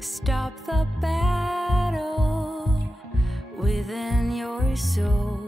Stop the battle within your soul.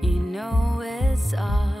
You know it's all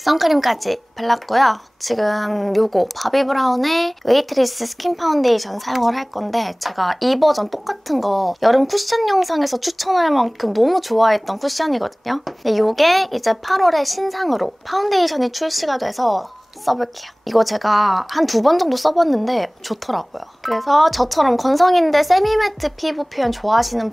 선크림까지 발랐고요. 지금 요거 바비 브라운의 weightless 스킨 파운데이션 사용을 할 건데 제가 이 버전 똑같은 거 여름 쿠션 영상에서 추천할 만큼 너무 좋아했던 쿠션이거든요. 근데 요게 이제 8월에 신상으로 파운데이션이 출시가 돼서 써볼게요. 이거 제가 한 두 번 정도 써봤는데 좋더라고요. 그래서 저처럼 건성인데 semi matte 피부 표현 좋아하시는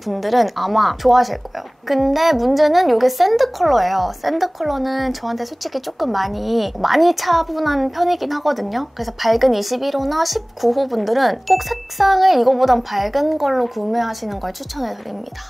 분들은 아마 좋아하실 거예요. 근데 문제는 이게 sand 컬러예요. sand 컬러는 저한테 솔직히 조금 많이 많이 차분한 편이긴 하거든요. 그래서 밝은 21호나 19호 분들은 꼭 색상을 이거보단 밝은 걸로 구매하시는 걸 추천해드립니다.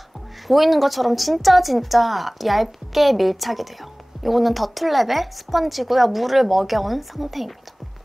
보이는 것처럼 진짜 진짜 얇게 밀착이 돼요. 이거는 더툴랩의 스펀지고요. 물을 먹여온 상태입니다.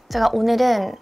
제가 오늘은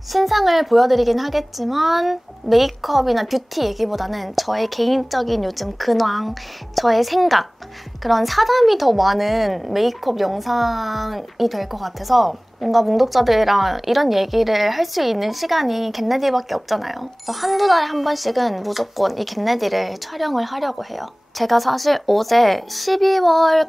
신상을 보여드리긴 하겠지만 메이크업이나 뷰티 얘기보다는 저의 개인적인 요즘 근황, 저의 생각 그런 사담이 더 많은 메이크업 영상이 될 것 같아서 뭔가 몽독자들이랑 이런 얘기를 할 수 있는 시간이 get ready밖에 없잖아요. 그래서 한두 달에 한 번씩은 무조건 이 get ready를 촬영을 하려고 해요. 제가 사실 어제 12월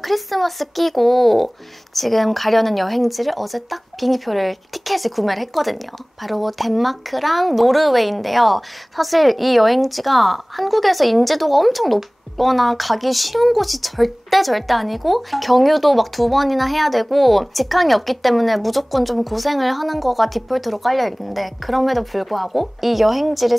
크리스마스 끼고 지금 가려는 여행지를 어제 딱 비행기표를 티켓을 구매를 했거든요. 바로 덴마크랑 노르웨이인데요. 사실 이 여행지가 한국에서 인지도가 엄청 높거나 가기 쉬운 곳이 절대 절대 아니고 경유도 막 두 번이나 해야 되고 직항이 없기 때문에 무조건 좀 고생을 하는 거가 디폴트로 깔려 있는데 그럼에도 불구하고 이 여행지를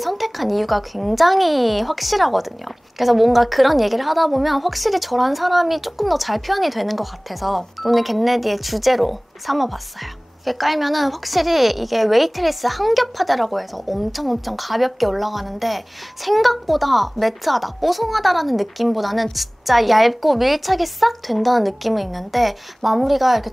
선택한 이유가 굉장히 확실하거든요. 그래서 뭔가 그런 얘기를 하다 보면 확실히 저란 사람이 조금 더 잘 표현이 되는 것 같아서 오늘 get ready의 주제로 삼아봤어요. 이렇게 깔면은 확실히 이게 weightless 한겹 파데라고 해서 엄청 엄청 가볍게 올라가는데 생각보다 matte하다, 뽀송하다라는 느낌보다는 진짜 얇고 밀착이 싹 된다는 느낌은 있는데 마무리가 이렇게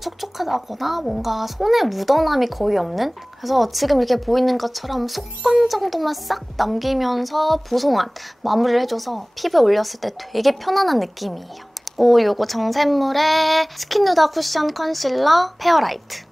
촉촉하다거나 뭔가 손에 묻어남이 거의 없는 그래서 지금 이렇게 보이는 것처럼 속광 정도만 싹 남기면서 보송한 마무리를 해줘서 피부에 올렸을 때 되게 편안한 느낌이에요. 오, 요거 정샘물의 Skin Nuder 쿠션 컨실러 Fair Light.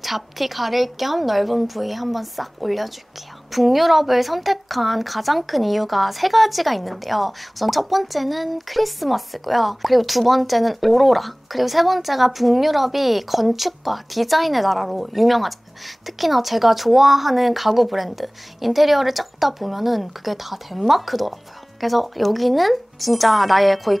잡티 가릴 겸 넓은 부위 한번 싹 올려줄게요. 북유럽을 선택한 가장 큰 이유가 세 가지가 있는데요. 우선 첫 번째는 크리스마스고요. 그리고 두 번째는 오로라. 그리고 세 번째가 북유럽이 건축과 디자인의 나라로 유명하잖아요. 특히나 제가 좋아하는 가구 브랜드 인테리어를 쫙다 보면은 그게 다 덴마크더라고요. 그래서 여기는 진짜 나의 거의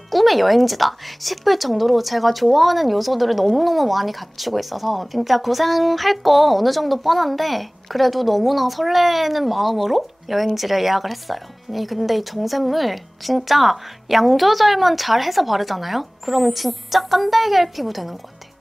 꿈의 여행지다 싶을 정도로 제가 좋아하는 요소들을 너무너무 많이 갖추고 있어서 진짜 고생할 거 어느 정도 뻔한데 그래도 너무나 설레는 마음으로 여행지를 예약을 했어요. 근데 이 정샘물 진짜 양 조절만 잘 해서 바르잖아요? 그러면 진짜 깐달걀 피부 되는 것 같아요.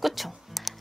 그쵸?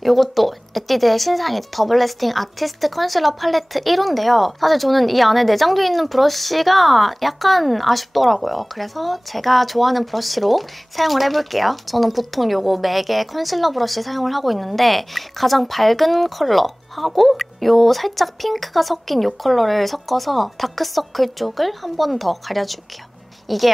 이것도 에뛰드의 신상인 Double Lasting 아티스트 컨실러 팔레트 1호인데요. 사실 저는 이 안에 내장되어 있는 브러쉬가 약간 아쉽더라고요. 그래서 제가 좋아하는 브러쉬로 사용을 해볼게요. 저는 보통 이거 맥의 컨실러 브러쉬 사용을 하고 있는데 가장 밝은 컬러 하고 요 살짝 핑크가 섞인 이 컬러를 섞어서 다크서클 쪽을 한 번 더 가려줄게요. 이게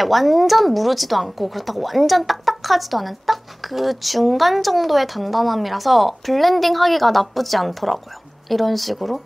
완전 무르지도 않고 그렇다고 완전 딱딱하지도 않은 딱 그 중간 정도의 단단함이라서 블렌딩 하기가 나쁘지 않더라고요. 이런 식으로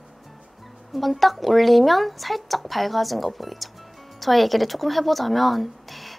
한번 딱 올리면 살짝 밝아진 거 보이죠? 저의 얘기를 조금 해보자면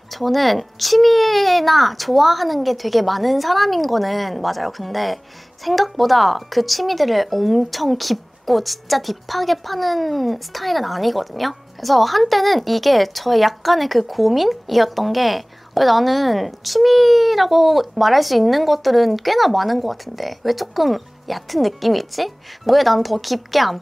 저는 취미나 좋아하는 게 되게 많은 사람인 거는 맞아요. 근데 생각보다 그 취미들을 엄청 깊고 진짜 딥하게 파는 스타일은 아니거든요. 그래서 한때는 이게 저의 약간의 그 고민이었던 게 왜 나는 취미라고 말할 수 있는 것들은 꽤나 많은 것 같은데 왜 조금 얕은 느낌이지? 왜 난 더 깊게 안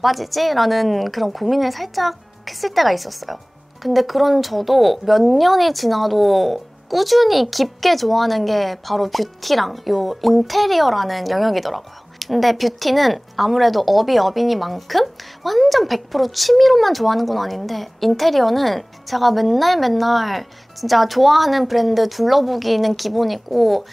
빠지지? 라는 그런 고민을 살짝 했을 때가 있었어요. 근데 그런 저도 몇 년이 지나도 꾸준히 깊게 좋아하는 게 바로 뷰티랑 요 인테리어라는 영역이더라고요. 근데 뷰티는 아무래도 업이 업이니만큼 완전 100% 취미로만 좋아하는 건 아닌데 인테리어는 제가 맨날 맨날 진짜 좋아하는 브랜드 둘러보기는 기본이고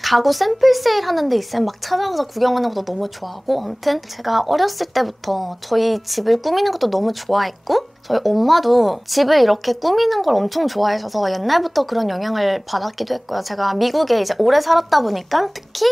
가구 샘플 세일 하는 데 있으면 막 찾아가서 구경하는 것도 너무 좋아하고 아무튼 제가 어렸을 때부터 저희 집을 꾸미는 것도 너무 좋아했고 저희 엄마도 집을 이렇게 꾸미는 걸 엄청 좋아하셔서 옛날부터 그런 영향을 받았기도 했고요. 제가 미국에 이제 오래 살았다 보니까 특히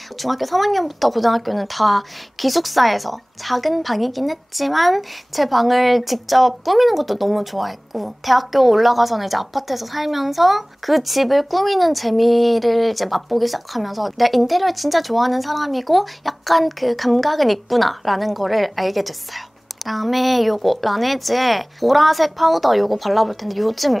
중학교 3학년부터 고등학교는 다 기숙사에서 작은 방이긴 했지만 제 방을 직접 꾸미는 것도 너무 좋아했고 대학교 올라가서는 이제 아파트에서 살면서 그 집을 꾸미는 재미를 이제 맛보기 시작하면서 내가 인테리어를 진짜 좋아하는 사람이고 약간 그 감각은 있구나 라는 거를 알게 됐어요. 그다음에 요거 라네즈의 보라색 파우더 요거 발라볼 텐데 요즘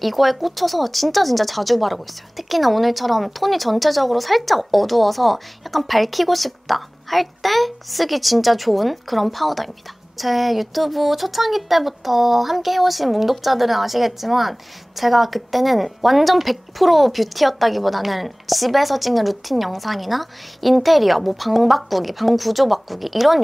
이거에 꽂혀서 진짜 진짜 자주 바르고 있어요. 특히나 오늘처럼 톤이 전체적으로 살짝 어두워서 약간 밝히고 싶다 할 때 쓰기 진짜 좋은 그런 파우더입니다. 제 유튜브 초창기 때부터 함께 해오신 몽독자들은 아시겠지만 제가 그때는 완전 100% 뷰티였다기보다는 집에서 찍는 루틴 영상이나 인테리어, 뭐 방 바꾸기, 방 구조 바꾸기 이런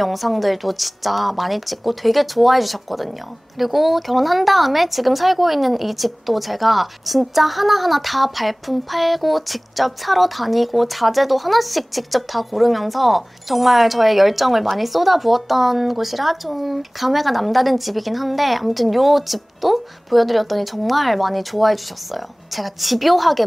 영상들도 진짜 많이 찍고 되게 좋아해 주셨거든요. 그리고 결혼한 다음에 지금 살고 있는 이 집도 제가 진짜 하나하나 다 발품 팔고 직접 사러 다니고 자재도 하나씩 직접 다 고르면서 정말 저의 열정을 많이 쏟아부었던 곳이라 좀 감회가 남다른 집이긴 한데 아무튼 이 집도 보여드렸더니 정말 많이 좋아해 주셨어요. 제가 집요하게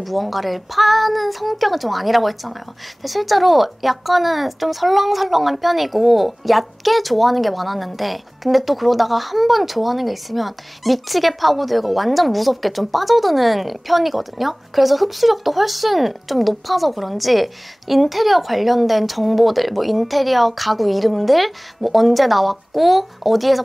무언가를 파는 성격은 좀 아니라고 했잖아요. 근데 실제로 약간은 좀 설렁설렁한 편이고 얕 게 좋아하는 게 많았는데 근데 또 그러다가 한 번 좋아하는 게 있으면 미치게 파고들고 완전 무섭게 좀 빠져드는 편이거든요. 그래서 흡수력도 훨씬 좀 높아서 그런지 인테리어 관련된 정보들, 뭐 인테리어 가구 이름들, 뭐 언제 나왔고 어디에서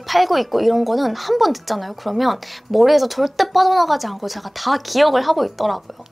팔고 있고 이런 거는 한 번 듣잖아요. 그러면 머리에서 절대 빠져나가지 않고 제가 다 기억을 하고 있더라고요.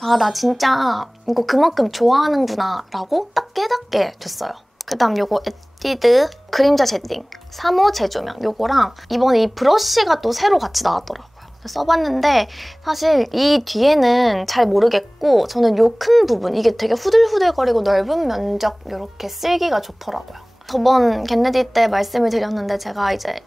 아, 나 진짜 이거 그만큼 좋아하는구나 라고 딱 깨닫게 됐어요. 그 다음 요거 에뛰드 그림자 쉐딩 3호 재조명 요거랑 이번에 이 브러쉬가 또 새로 같이 나왔더라고요. 써봤는데 사실 이 뒤에는 잘 모르겠고 저는 요 큰 부분 이게 되게 후들후들거리고 넓은 면적 이렇게 쓸기가 좋더라고요. 저번 get ready 때 말씀을 드렸는데 제가 이제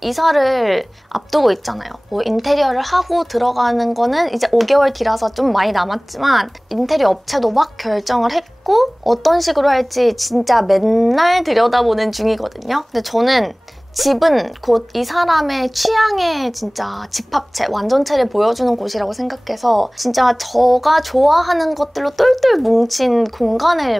이사를 앞두고 있잖아요. 뭐 인테리어를 하고 들어가는 거는 이제 5개월 뒤라서 좀 많이 남았지만 인테리어 업체도 막 결정을 했고 어떤 식으로 할지 진짜 맨날 들여다보는 중이거든요. 근데 저는 집은 곧 이 사람의 취향의 진짜 집합체, 완전체를 보여주는 곳이라고 생각해서 진짜 저가 좋아하는 것들로 똘똘 뭉친 공간을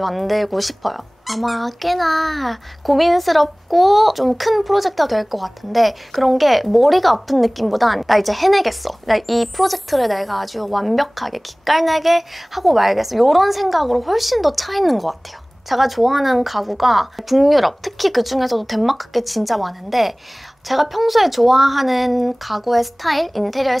만들고 싶어요. 아마 꽤나 고민스럽고 좀 큰 프로젝트가 될 것 같은데 그런 게 머리가 아픈 느낌보단 나 이제 해내겠어. 나 이 프로젝트를 내가 아주 완벽하게 기깔나게 하고 말겠어. 이런 생각으로 훨씬 더 차 있는 것 같아요. 제가 좋아하는 가구가 북유럽, 특히 그 중에서도 덴마크게 진짜 많은데 제가 평소에 좋아하는 가구의 스타일, 인테리어의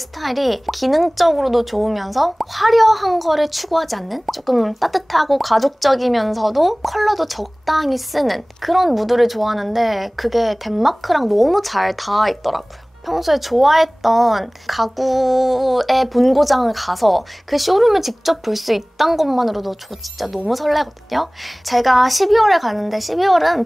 스타일이 기능적으로도 좋으면서 화려한 거를 추구하지 않는 조금 따뜻하고 가족적이면서도 컬러도 적당히 쓰는 그런 무드를 좋아하는데 그게 덴마크랑 너무 잘 닿아 있더라고요. 평소에 좋아했던 가구의 본고장을 가서 그 쇼룸을 직접 볼 수 있다는 것만으로도 저 진짜 너무 설레거든요. 제가 12월에 가는데 12월은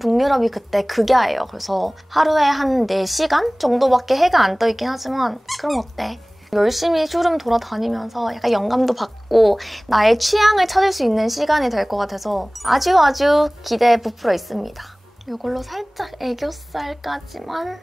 북유럽이 그때 극야예요. 그래서 하루에 한 4시간 정도밖에 해가 안 떠 있긴 하지만 그럼 어때? 열심히 쇼룸 돌아다니면서 약간 영감도 받고 나의 취향을 찾을 수 있는 시간이 될 것 같아서 아주 아주 기대에 부풀어 있습니다. 이걸로 살짝 애교살까지만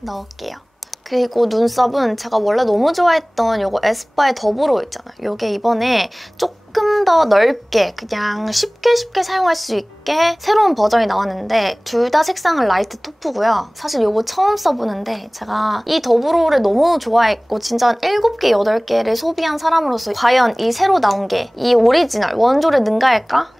넣을게요. 그리고 눈썹은 제가 원래 너무 좋아했던 이거 에스쁘아의 더브로우 있잖아요. 이게 이번에 조금 더 넓게 그냥 쉽게 쉽게 사용할 수 있게 새로운 버전이 나왔는데 둘 다 색상은 light taupe고요. 사실 이거 처음 써보는데 제가 이 더브로우를 너무 좋아했고 진짜 한 7개, 8개를 소비한 사람으로서 과연 이 새로 나온 게 이 오리지널 원조를 능가할까?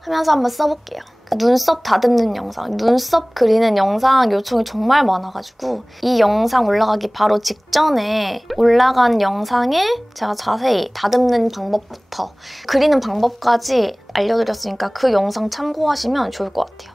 하면서 한번 써볼게요. 눈썹 다듬는 영상, 눈썹 그리는 영상 요청이 정말 많아가지고 이 영상 올라가기 바로 직전에 올라간 영상에 제가 자세히 다듬는 방법부터 그리는 방법까지 알려드렸으니까 그 영상 참고하시면 좋을 것 같아요.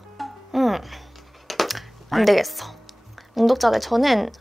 음, 안 되겠어. 몽독자들 저는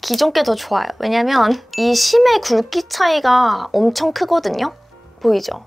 기존 게 더 좋아요. 왜냐면 이 심의 굵기 차이가 엄청 크거든요. 보이죠?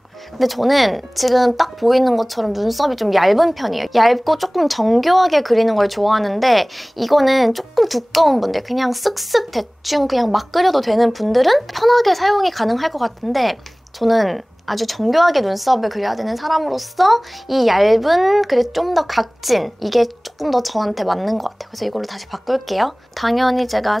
근데 저는 지금 딱 보이는 것처럼 눈썹이 좀 얇은 편이에요. 얇고 조금 정교하게 그리는 걸 좋아하는데 이거는 조금 두꺼운 분들, 그냥 쓱쓱 대충 그냥 막 그려도 되는 분들은 편하게 사용이 가능할 것 같은데 저는 아주 정교하게 눈썹을 그려야 되는 사람으로서 이 얇은 그래 좀 더 각진 이게 조금 더 저한테 맞는 것 같아요. 그래서 이걸로 다시 바꿀게요. 당연히 제가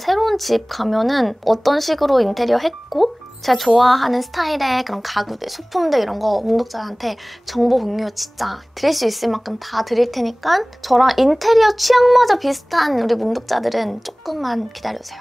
새로운 집 가면은 어떤 식으로 인테리어 했고 제가 좋아하는 스타일의 그런 가구들, 소품들 이런 거 문독자한테 정보 공유 진짜 드릴 수 있을 만큼 다 드릴 테니까 저랑 인테리어 취향마저 비슷한 우리 문독자들은 조금만 기다려주세요.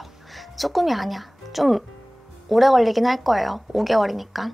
조금이 아니야. 좀 오래 걸리긴 할 거예요. 5개월이니까.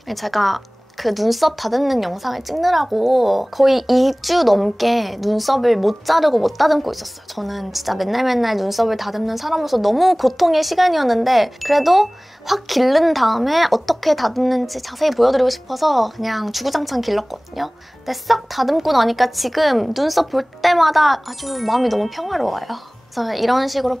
제가 그 눈썹 다듬는 영상을 찍느라고 거의 2주 넘게 눈썹을 못 자르고 못 다듬고 있었어요. 저는 진짜 맨날 맨날 눈썹을 다듬는 사람으로서 너무 고통의 시간이었는데 그래도 확 기른 다음에 어떻게 다듬는지 자세히 보여드리고 싶어서 그냥 주구장창 길렀거든요. 근데 싹 다듬고 나니까 지금 눈썹 볼 때마다 아주 마음이 너무 평화로워요. 그래서 이런 식으로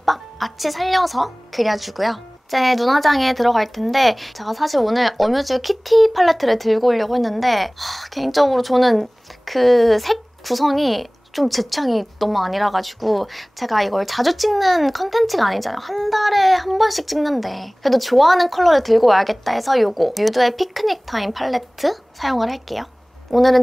빡 아치 살려서 그려주고요. 이제 눈화장에 들어갈 텐데 제가 사실 오늘 어뮤즈 키티 팔레트를 들고 오려고 했는데 하, 개인적으로 저는 그 색 구성이 좀제 취향이 너무 아니라가지고 제가 이걸 자주 찍는 컨텐츠가 아니잖아요. 한 달에 한 번씩 찍는데 그래도 좋아하는 컬러를 들고 와야겠다 해서 이거 뮤드의 피크닉 타임 팔레트 사용을 할게요. 오늘은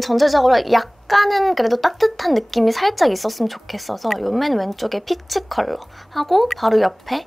전체적으로 약간은 그래도 따뜻한 느낌이 살짝 있었으면 좋겠어서 요 맨 왼쪽에 peach 컬러 하고 바로 옆에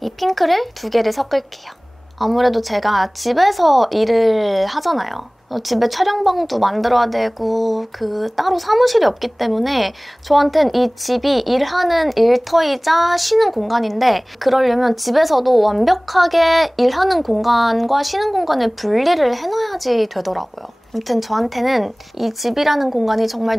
이 핑크를 두 개를 섞을게요. 아무래도 제가 집에서 일을 하잖아요. 어, 집에 촬영방도 만들어야 되고 그 따로 사무실이 없기 때문에 저한텐 이 집이 일하는 일터이자 쉬는 공간인데 그러려면 집에서도 완벽하게 일하는 공간과 쉬는 공간을 분리를 해놔 야지 되더라고요. 아무튼 저한테는 이 집이라는 공간이 정말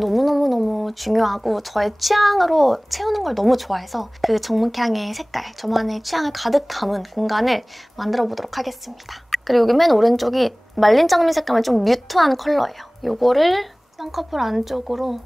너무너무너무 중요하고 저의 취향으로 채우는 걸 너무 좋아해서 그 정문향의 색깔, 저만의 취향을 가득 담은 공간을 만들어 보도록 하겠습니다. 그리고 여기 맨 오른쪽이 말린 장미 색감의 좀 뮤트한 컬러예요. 이거를 쌍꺼풀 안쪽으로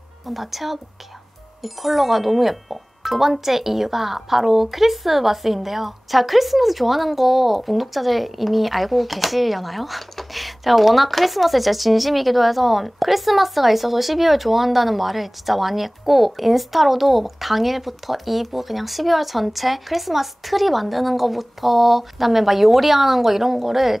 한번 다 채워볼게요. 이 컬러가 너무 예뻐. 두 번째 이유가 바로 크리스마스인데요. 제가 크리스마스 좋아하는 거 구독자들 이미 알고 계시려나요? 제가 워낙 크리스마스에 진짜 진심이기도 해서 크리스마스가 있어서 12월 좋아한다는 말을 진짜 많이 했고 인스타로도 막 당일부터 이브 그냥 12월 전체 크리스마스 트리 만드는 거부터 그다음에 막 요리하는 거 이런 거를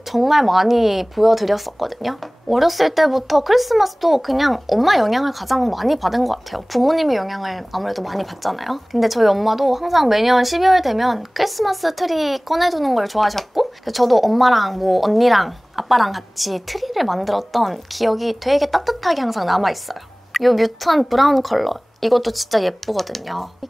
정말 많이 보여드렸었거든요. 어렸을 때부터 크리스마스도 그냥 엄마 영향을 가장 많이 받은 것 같아요. 부모님의 영향을 아무래도 많이 받잖아요. 근데 저희 엄마도 항상 매년 12월 되면 크리스마스 트리 꺼내두는 걸 좋아하셨고 저도 엄마랑 뭐 언니랑 아빠랑 같이 트리를 만들었던 기억이 되게 따뜻하게 항상 남아있어요. 이 mute한 브라운 컬러 이것도 진짜 예쁘거든요. 이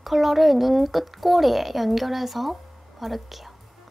컬러를 눈 끝꼬리에 연결해서 바를게요.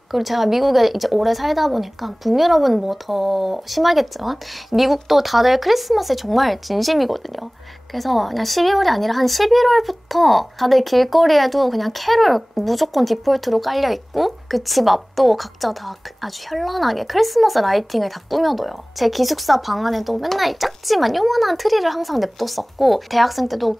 그리고 제가 미국에 이제 오래 살다 보니까 북유럽은 뭐 더 심하겠지만 미국도 다들 크리스마스에 정말 진심이거든요. 그래서 그냥 12월이 아니라 한 11월부터 다들 길거리에도 그냥 캐롤 무조건 디폴트로 깔려 있고 그 집 앞도 각자 다그 아주 현란하게 크리스마스 lighting을 다 꾸며둬요. 제 기숙사 방 안에도 맨날 작지만 요만한 트리를 항상 냅뒀었고 대학생 때도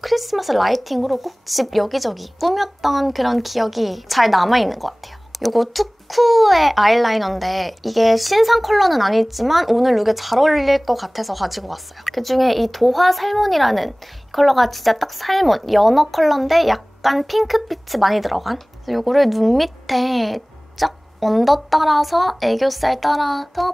크리스마스 lighting으로 꼭 집 여기저기 꾸몄던 그런 기억이 잘 남아있는 것 같아요. 이거 투쿨의 아이라이너인데 이게 신상 컬러는 아니지만 오늘 룩에 잘 어울릴 것 같아서 가지고 왔어요. 그중에 이 도화 salmon이라는 컬러가 진짜 딱 salmon, 연어 컬러인데 약간 핑크빛이 많이 들어간 이거를 눈 밑에 쫙 under 따라서 애교살 따라서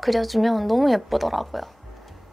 그려주면 너무 예쁘더라고요.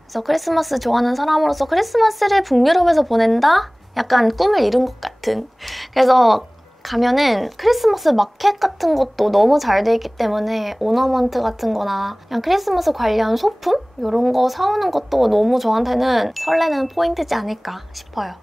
그래서 크리스마스 좋아하는 사람으로서 크리스마스를 북유럽에서 보낸다? 약간 꿈을 이룬 것 같은 그래서 가면은 크리스마스 마켓 같은 것도 너무 잘 돼 있기 때문에 ornament 같은 거나 그냥 크리스마스 관련 소품? 이런 거 사오는 것도 너무 저한테는 설레는 포인트지 않을까 싶어요.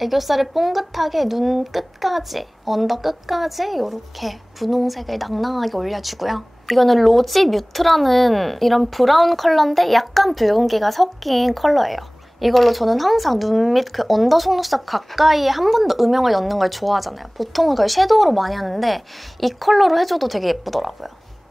애교살을 뽕긋하게 눈 끝까지, under 끝까지 이렇게 분홍색을 낭낭하게 올려주고요. 이거는 rosy mute라는 이런 브라운 컬러인데 약간 붉은기가 섞인 컬러예요. 이걸로 저는 항상 눈 밑 그 under 속눈썹 가까이에 한 번 더 음영을 넣는 걸 좋아하잖아요. 보통은 거의 섀도우로 많이 하는데 이 컬러로 해줘도 되게 예쁘더라고요.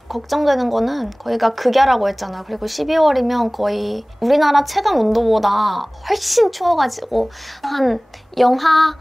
걱정되는 거는 거기가 극야라고 했잖아요. 그리고 12월이면 거의 우리나라 체감 온도보다 훨씬 추워가지고 한 영하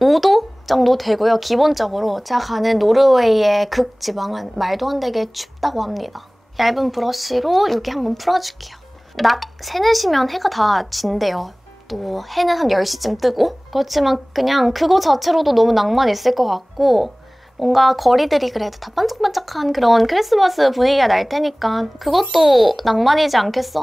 5도 정도 되고요. 기본적으로 제가 가는 노르웨이의 극지방은 말도 안 되게 춥다고 합니다. 얇은 브러쉬로 이렇게 한번 풀어줄게요. 낮 3, 4시면 해가 다 진대요. 또 해는 한 10시쯤 뜨고 그렇지만 그냥 그거 자체로도 너무 낭만 있을 것 같고 뭔가 거리들이 그래도 다 반짝반짝한 그런 크리스마스 분위기가 날 테니까 그것도 낭만이지 않겠어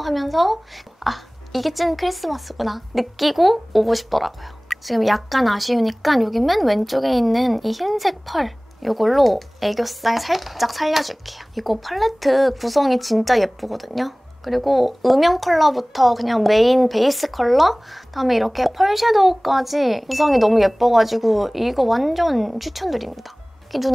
하면서 아 이게 찐 크리스마스구나 느끼고 오고 싶더라고요. 지금 약간 아쉬우니까 여기 맨 왼쪽에 있는 이 흰색 펄 이걸로 애교살 살짝 살려줄게요. 이거 팔레트 구성이 진짜 예쁘거든요. 그리고 음영 컬러부터 그냥 메인 베이스 컬러 그다음에 이렇게 펄 섀도우까지 구성이 너무 예뻐가지고 이거 완전 추천드립니다. 눈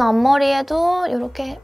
앞머리에도 이렇게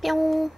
뿅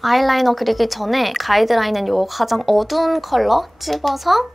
아이라이너 그리기 전에 가이드라인은 이 가장 어두운 컬러 찝어서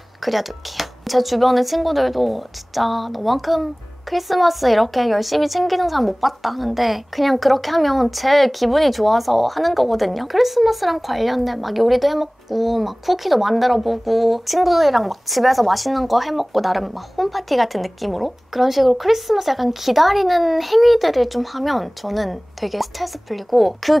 그려둘게요. 제 주변의 친구들도 진짜 너만큼 크리스마스 이렇게 열심히 챙기는 사람 못 봤다 하는데 그냥 그렇게 하면 제일 기분이 좋아서 하는 거거든요. 크리스마스랑 관련된 막 요리도 해먹고 막 쿠키도 만들어보고 친구들이랑 막 집에서 맛있는 거 해먹고 나름 막 home party 같은 느낌으로 그런 식으로 크리스마스 약간 기다리는 행위들을 좀 하면 저는 되게 스트레스 풀리고 그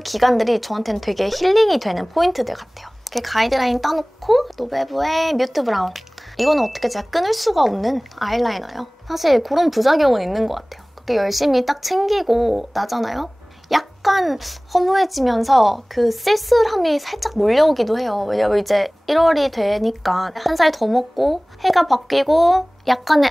기간들이 저한테는 되게 힐링이 되는 포인트들 같아요. 이렇게 가이드라인 따놓고 노베브의 mute brown 이거는 어떻게 제가 끊을 수가 없는 아이라이너예요. 사실 그런 부작용은 있는 것 같아요. 그렇게 열심히 딱 챙기고 나잖아요. 약간 허무해지면서 그 쓸쓸함이 살짝 몰려오기도 해요. 왜냐면 이제 1월이 되니까 한 살 더 먹고 해가 바뀌고 약간의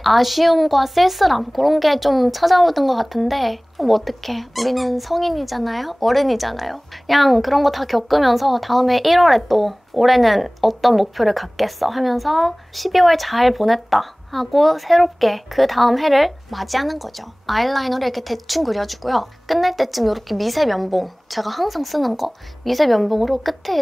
아쉬움과 쓸쓸함 그런 게 좀 찾아오던 것 같은데 뭐 어떡해 우리는 성인이잖아요 어른이잖아요 그냥 그런 거 다 겪으면서 다음에 1월에 또 올해는 어떤 목표를 갖겠어 하면서 12월 잘 보냈다 하고 새롭게 그 다음 해를 맞이하는 거죠. 아이라이너를 이렇게 대충 그려주고요. 끝날 때쯤 이렇게 미세 면봉, 제가 항상 쓰는 거 미세 면봉으로 끝에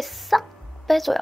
싹 빼줘요.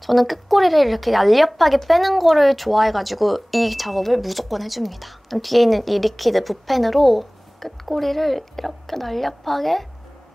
저는 끝꼬리를 이렇게 얄렵하게 빼는 거를 좋아해가지고 이 작업을 무조건 해줍니다. 뒤에 있는 이 liquid 붓펜으로 끝꼬리를 이렇게 날렵하게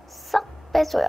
싹 빼줘요.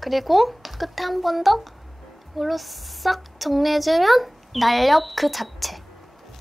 그리고 끝에 한 번더 이걸로 싹 정리해주면 날렵 그 자체.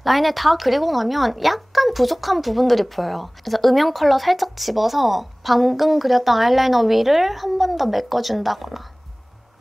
라인을 다 그리고 나면 약간 부족한 부분들이 보여요. 그래서 음영 컬러 살짝 집어서 방금 그렸던 아이라이너 위를 한 번 더 메꿔준다거나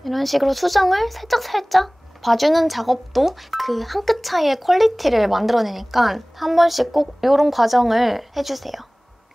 이런 식으로 수정을 살짝살짝 봐주는 작업도 그 한 끗 차이의 퀄리티를 만들어내니까 한 번씩 꼭 이런 과정을 해주세요.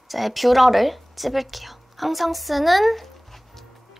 이제 뷰러를 찝을게요. 항상 쓰는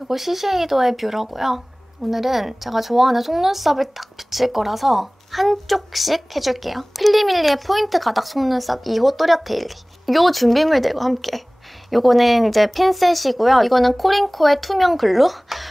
이거 시쉐이도의 뷰러고요. 오늘은 제가 좋아하는 속눈썹을 딱 붙일 거라서 한쪽씩 해줄게요. 필리밀리의 포인트 가닥 속눈썹 2호 또렷daily. 이 준비물들과 함께 이거는 이제 핀셋이고요. 이거는 코링코의 투명 glue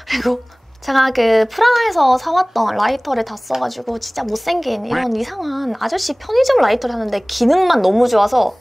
그리고 제가 그 프라하에서 사왔던 라이터를 다 써가지고 진짜 못생긴 이런 이상한 아저씨 편의점 라이터를 하는데 기능만 너무 좋아서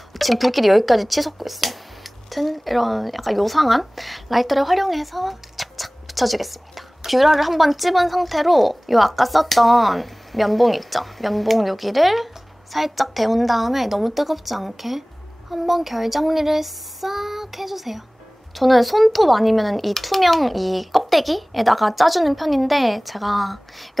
지금 불길이 여기까지 치솟고 있어요. 아무튼 이런 약간 요상한 라이터를 활용해서 착착 붙여주겠습니다. 뷰러를 한번 찝은 상태로 이 아까 썼던 면봉 있죠? 면봉 여기를 살짝 데운 다음에 너무 뜨겁지 않게 한번 결 정리를 싹 해주세요. 저는 손톱 아니면 이 투명 이 껍데기에다가 짜주는 편인데 제가 여기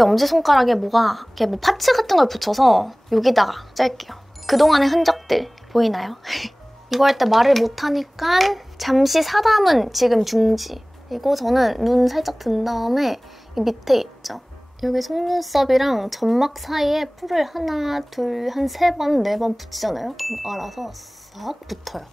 엄지손가락에 뭐가 이렇게 뭐 파츠 같은 걸 붙여서 여기다가 짤게요. 그동안의 흔적들 보이나요? 이거 할 때 말을 못하니까 잠시 사담은 지금 중지. 그리고 저는 눈 살짝 든 다음에 이 밑에 있죠? 여기 속눈썹이랑 점막 사이에 풀을 하나, 둘, 한 세 번, 네 번 붙이잖아요? 그럼 알아서 싹 붙어요.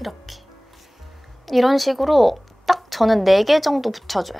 이렇게. 이런 식으로 딱 저는 네개 정도 붙여줘요.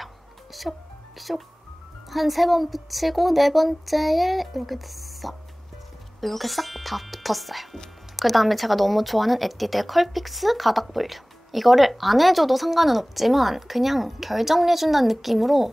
슉, 슉. 한 세 번 붙이고 네 번째에 이렇게 싹. 이렇게 싹 다 붙었어요. 그 다음에 제가 너무 좋아하는 에뛰드의 컬픽스 가닥 볼륨. 이거를 안 해줘도 상관은 없지만 그냥 결 정리해준다는 느낌으로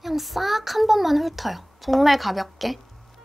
그냥 싹 한 번만 훑어요. 정말 가볍게.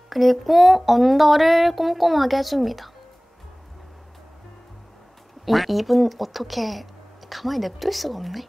그리고 언더를 꼼꼼하게 해줍니다. 이 입은 어떻게 가만히 냅둘 수가 없네.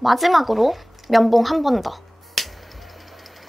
마지막으로 면봉 한 번 더.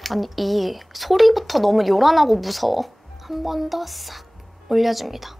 아니 이 소리부터 너무 요란하고 무서워. 한 번 더 싹 올려줍니다.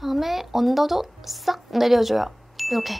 다음에 언더도 싹 내려줘요. 이렇게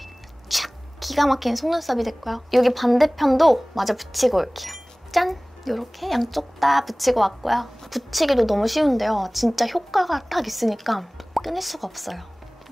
촥 기가 막힌 속눈썹이 됐고요. 여기 반대편도 마저 붙이고 올게요. 짠! 이렇게 양쪽 다 붙이고 왔고요. 붙이기도 너무 쉬운데요. 진짜 효과가 딱 있으니까 끊을 수가 없어요.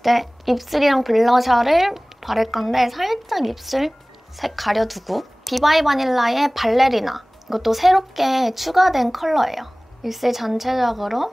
이제 입술이랑 blusher를 바를 건데 살짝 입술 색 가려두고 비바이 바닐라의 발레리나 이것도 새롭게 추가된 컬러예요. 입술 전체적으로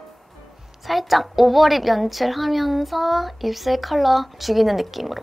살짝 overlip 연출하면서 입술 컬러 죽이는 느낌으로.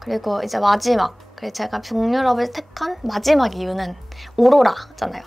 그리고 이제 마지막. 그리고 제가 북유럽을 택한 마지막 이유는 오로라잖아요.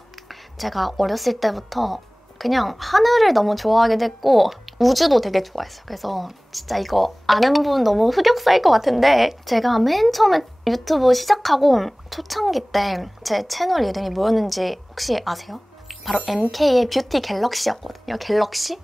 제가 어렸을 때부터 그냥 하늘을 너무 좋아하게 됐고 우주도 되게 좋아했어요. 그래서 진짜 이거 아는 분 너무 흑역사일 것 같은데 제가 맨 처음에 유튜브 시작하고 초창기 때 제 채널 이름이 뭐였는지 혹시 아세요? 바로 MK의 뷰티 갤럭시였거든요. 갤럭시?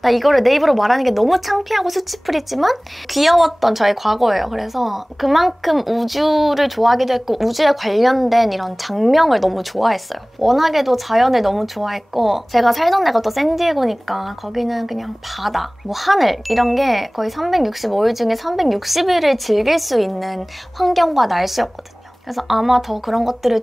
나 이거를 내 입으로 말하는 게 너무 창피하고 수치풀이지만 귀여웠던 저의 과거예요. 그래서 그만큼 우주를 좋아하기도 했고 우주에 관련된 이런 장명을 너무 좋아했어요. 워낙에도 자연을 너무 좋아했고 제가 살던 데가 또 샌디에고니까 거기는 그냥 바다, 뭐 하늘 이런 게 거의 365일 중에 360일을 즐길 수 있는 환경과 날씨였거든요. 그래서 아마 더 그런 것들을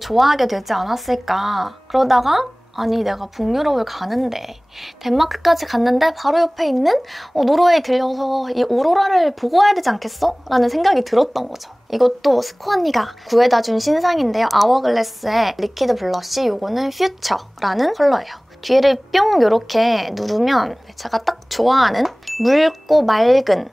좋아하게 되지 않았을까. 그러다가 아니 내가 북유럽을 가는데 덴마크까지 갔는데 바로 옆에 있는 어, 노르웨이 들려서 이 오로라를 보고 와야 되지 않겠어? 라는 생각이 들었던 거죠. 이것도 스코 언니가 구해다 준 신상인데요. 아워글래스의 liquid blush 이거는 future라는 컬러예요. 뒤에를 뿅 이렇게 누르면 제가 딱 좋아하는 묽고 맑은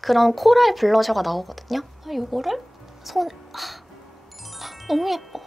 그런 coral blusher가 나오거든요. 이거를 손 아, 너무 예뻐.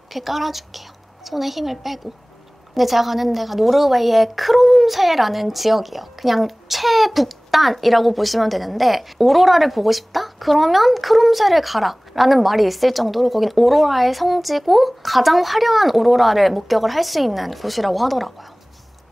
이렇게 깔아줄게요. 손에 힘을 빼고. 근데 제가 가는 데가 노르웨이의 크롬세라는 지역이에요. 그냥 최북단이라고 보시면 되는데 오로라를 보고 싶다? 그러면 크롬세를 가라 라는 말이 있을 정도로 거긴 오로라의 성지고 가장 화려한 오로라를 목격을 할 수 있는 곳이라고 하더라고요.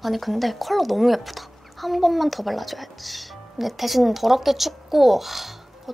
아니 근데 컬러 너무 예쁘다. 한 번만 더 발라줘야지. 근데 대신 더럽게 춥고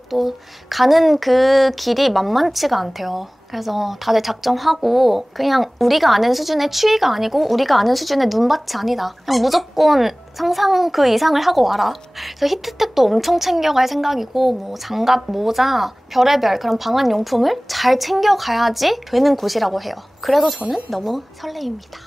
또 가는 그 길이 만만치가 않대요. 그래서 다들 작정하고 그냥 우리가 아는 수준의 추위가 아니고 우리가 아는 수준의 눈밭이 아니다. 그냥 무조건 상상 그 이상을 하고 와라. 그래서 히트텍도 엄청 챙겨갈 생각이고 뭐 장갑, 모자, 별의별 그런 방한 용품을 잘 챙겨가야지 되는 곳이라고 해요. 그래도 저는 너무 설레입니다.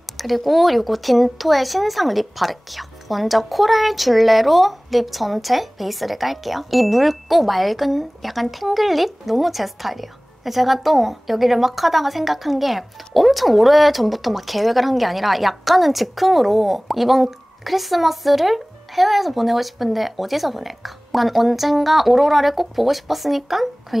그리고 이거 딘토의 신상 lip 바를게요. 먼저 코랄 줄레로 lip 전체 베이스를 깔게요. 이 묽고 맑은 약간 탱글 lip 너무 제 스타일이에요. 제가 또 여기를 막 하다가 생각한 게 엄청 오래 전부터 막 계획을 한 게 아니라 약간은 즉흥으로 이번 크리스마스를 해외에서 보내고 싶은데 어디서 보낼까? 난 언젠가 오로라를 꼭 보고 싶었으니까 그럼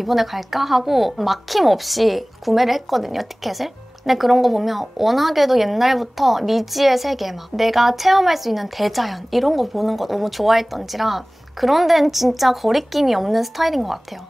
이번에 갈까 하고 막힘없이 구매를 했거든요, 티켓을. 근데 그런 거 보면 워낙에도 옛날부터 미지의 세계 막 내가 체험할 수 있는 대자연 이런 거 보는 거 너무 좋아했던지라 그런 데는 진짜 거리낌이 없는 스타일인 것 같아요.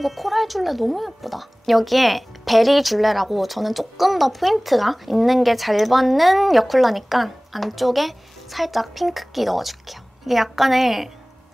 이거 코랄 줄레 너무 예쁘다. 여기에 베리 줄레라고 저는 조금 더 포인트가 있는 게 잘 받는 여쿨라니까 안쪽에 살짝 핑크기 넣어줄게요. 이게 약간의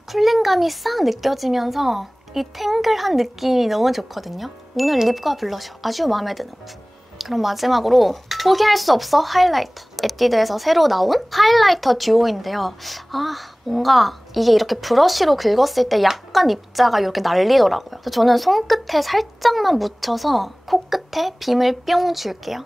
cooling감이 싹 느껴지면서 이 탱글한 느낌이 너무 좋거든요. 오늘 lip과 blusher 아주 마음에 드는 분. 그럼 마지막으로 포기할 수 없어 highlighter. 에뛰드에서 새로 나온 highlighter 듀오인데요. 아 뭔가 이게 이렇게 브러쉬로 긁었을 때 약간 입자가 이렇게 날리더라고요. 그래서 저는 손끝에 살짝만 묻혀서 코끝에 빔을 뿅 줄게요.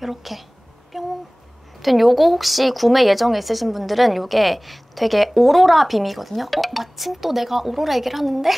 이렇게 뿅. 아무튼 요거 혹시 구매 예정에 있으신 분들은 이게 되게 오로라 빔이거든요. 어? 마침 또 내가 오로라 얘기를 하는데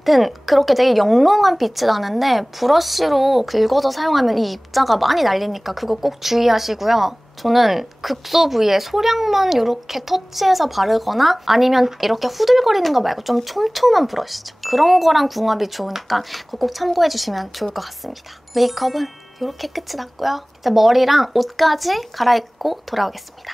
아무튼 그렇게 되게 영롱한 빛이 나는데 브러쉬로 긁어서 사용하면 이 입자가 많이 날리니까 그거 꼭 주의하시고요. 저는 극소 부위에 소량만 이렇게 터치해서 바르거나 아니면 이렇게 후들거리는 거 말고 좀 촘촘한 브러쉬죠. 그런 거랑 궁합이 좋으니까 그거 꼭 참고해주시면 좋을 것 같습니다. 메이크업은 이렇게 끝이 났고요. 이제 머리랑 옷까지 갈아입고 돌아오겠습니다.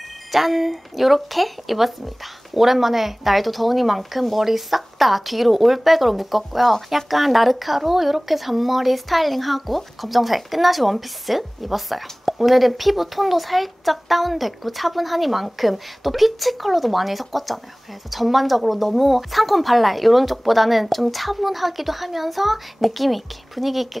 짠! 이렇게 입었습니다. 오랜만에 날도 더우니만큼 머리 싹 다 뒤로 올백으로 묶었고요. 약간 나르카로 이렇게 잔머리 스타일링하고 검정색 끝나시 원피스 입었어요. 오늘은 피부 톤도 살짝 다운됐고 차분하니만큼 또 피치 컬러도 많이 섞었잖아요. 그래서 전반적으로 너무 상콤 발랄 이런 쪽보다는 좀 차분하기도 하면서 느낌 있게 분위기 있게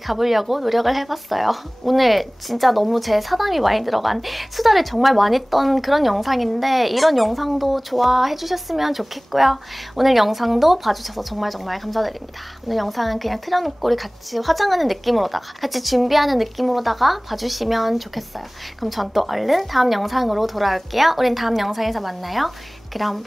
가보려고 노력을 해봤어요. 오늘 진짜 너무 제 사담이 많이 들어간 수다를 정말 많이 떤 그런 영상인데 이런 영상도 좋아해 주셨으면 좋겠고요. 오늘 영상도 봐주셔서 정말 정말 감사드립니다. 오늘 영상은 그냥 틀어놓고 우리 같이 화장하는 느낌으로다가 같이 준비하는 느낌으로다가 봐주시면 좋겠어요. 있어요. 그럼 전 또 얼른 다음 영상으로 돌아올게요. 우린 다음 영상에서 만나요. 그럼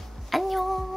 안녕!